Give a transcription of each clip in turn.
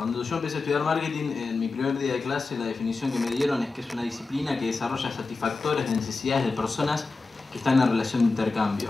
Cuando yo empecé a estudiar marketing, en mi primer día de clase la definición que me dieron es que es una disciplina que desarrolla satisfactores de necesidades de personas que están en relación de intercambio.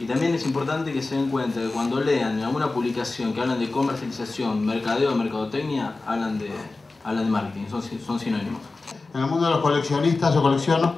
Y también es importante que se den cuenta que cuando lean alguna publicación que hablan de comercialización, mercadeo, mercadotecnia, hablan de, hablan de marketing, son, son sinónimos. En el mundo de los coleccionistas, yo colecciono,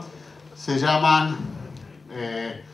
se llaman eh,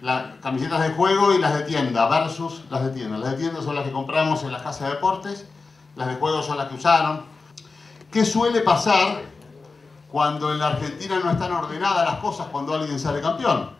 las camisetas de juego y las de tienda versus las de tienda. Las de tienda son las que compramos en las casas de deportes, las de juego son las que usaron. ¿Qué suele pasar cuando en la Argentina no están ordenadas las cosas cuando alguien sale campeón?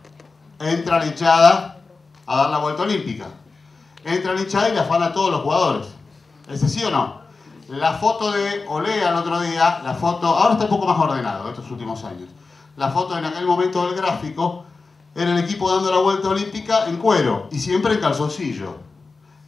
Entra la hinchada a dar la vuelta olímpica. Entra la hinchada y le afana a todos los jugadores. ¿Ese sí o no? La foto de Olea el otro día, la foto, ahora está un poco más ordenado estos últimos años. La foto en aquel momento del gráfico era el equipo dando la vuelta olímpica en cuero y siempre en calzoncillo.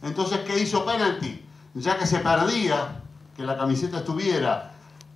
Entonces, ¿qué hizo Penalty? Ya que se perdía que la camiseta estuviera,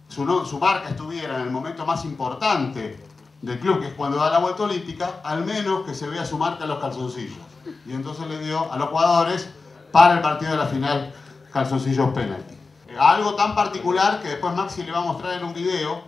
su, su marca estuviera en el momento más importante del club, que es cuando da la vuelta olímpica, al menos que se vea su marca en los calzoncillos. Y entonces le dio a los jugadores para el partido de la final calzoncillos penalti. Algo tan particular que después Maxi le va a mostrar en un video,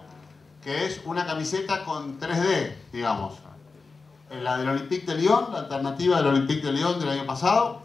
que es una camiseta con 3D, digamos. La del Olympique de Lyon, la alternativa del Olympique de Lyon del año pasado.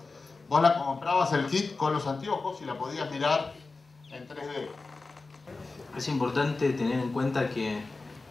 Vos la comprabas el kit con los anteojos y la podías mirar en 3D. Es importante tener en cuenta que,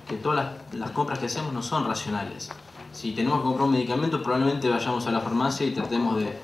que todas las, las compras que hacemos no son racionales. Si tenemos que comprar un medicamento, probablemente vayamos a la farmacia y tratemos de,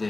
de,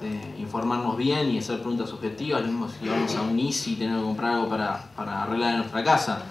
de, informarnos bien y hacer preguntas objetivas, lo mismo si vamos a un ICI y tenemos que comprar algo para, para arreglar nuestra casa.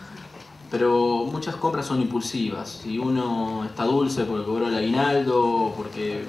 Pero muchas compras son impulsivas. Si uno está dulce porque cobró el aguinaldo porque,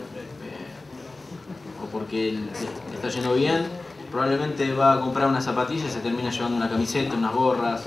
porque le está yendo bien, probablemente va a comprar una zapatilla y se termina llevando una camiseta, unas gorras.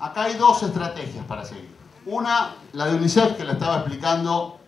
Acá hay dos estrategias para seguir. Una, la de UNICEF, que la estaba explicando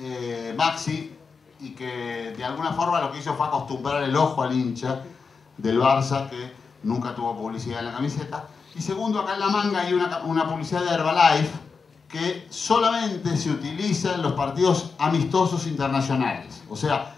eh, Maxi, y que de alguna forma lo que hizo fue acostumbrar el ojo al hincha del Barça, que nunca tuvo publicidad en la camiseta. Y segundo, acá en la manga hay una, una publicidad de Herbalife que solamente se utiliza en los partidos amistosos internacionales. O sea,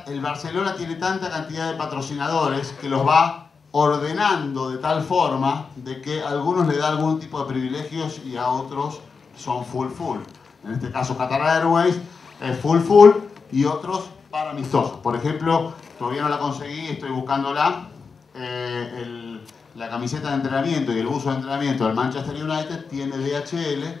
el Barcelona tiene tanta cantidad de patrocinadores que los va ordenando de tal forma de que a algunos le da algún tipo de privilegios y a otros son full full. En este caso Qatar Airways es full full y otros para amistosos. Por ejemplo, todavía no la conseguí, estoy buscándola. Eh, la camiseta de entrenamiento y el uso de entrenamiento del Manchester United tiene DHL,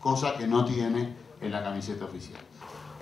cosa que no tiene en la camiseta oficial.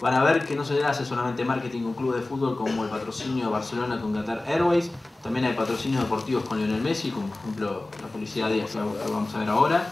Van a ver que no se hace solamente marketing con clubes de fútbol como el patrocinio de Barcelona con Qatar Airways, también hay patrocinios deportivos con Lionel Messi, como por ejemplo la publicidad de que vamos a ver ahora,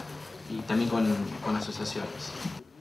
y también con, con asociaciones.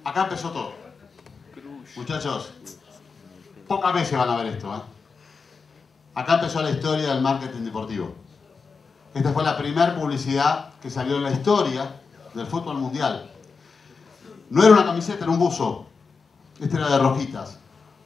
Acá empezó todo. Muchachos, pocas veces van a ver esto. ¿eh? Acá empezó la historia del marketing deportivo. Esta fue la primera publicidad que salió en la historia del fútbol mundial. No era una camiseta, era un buzo. Este era de rojitas.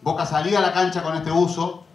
Boca salía a la cancha con este buzo,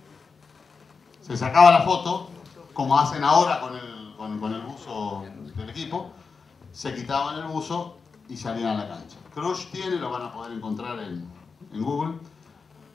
se sacaba la foto, como hacen ahora con el, buzo del equipo, se quitaban el buzo y salían a la cancha. Crush tiene, lo van a poder encontrar en, en Google,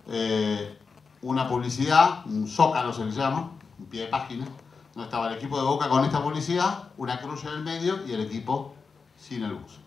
eh, una publicidad, un zócalo se le llama, un pie de página, donde estaba el equipo de Boca con esta publicidad, una cruz en el medio y el equipo sin el buzo.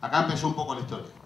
Acá empezó un poco la historia.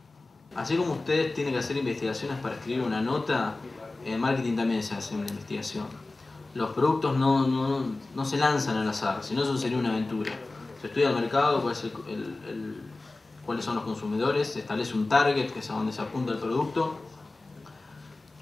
Así como ustedes tienen que hacer investigaciones para escribir una nota, en marketing también se hace una investigación. Los productos no, no, no se lanzan al azar, sino eso sería una aventura. Se estudia el mercado, cuál es el, el, el, cuáles son los consumidores, se establece un target, que es a donde se apunta el producto.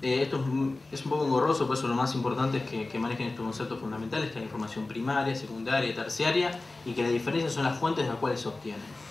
Eh, esto es, es, un poco engorroso, por eso lo más importante es que, que, manejen estos conceptos fundamentales, que hay información primaria, secundaria, terciaria, y que la diferencia son las fuentes de las cuales se obtienen.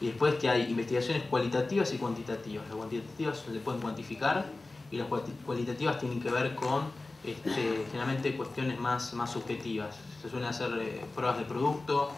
Y después que hay investigaciones cualitativas y cuantitativas. Las cuantitativas se pueden cuantificar y las cualitativas tienen que ver con este, generalmente cuestiones más, más subjetivas. Se suelen hacer eh, pruebas de producto,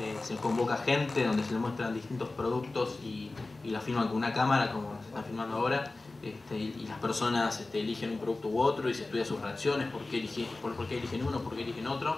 eh, se convoca gente donde se le muestran distintos productos y, y la filman con una cámara como se está filmando ahora este, y, las personas este, eligen un producto u otro y se estudia sus reacciones, por qué, eligen, por qué eligen uno, por qué eligen otro.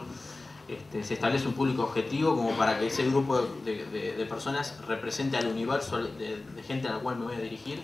Este, se establece un público objetivo como para que ese grupo de, personas represente al universo de, de, gente a la cual me voy a dirigir.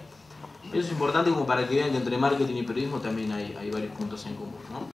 Eso es importante como para que vean que entre marketing y periodismo también hay, hay varios puntos en común. ¿no?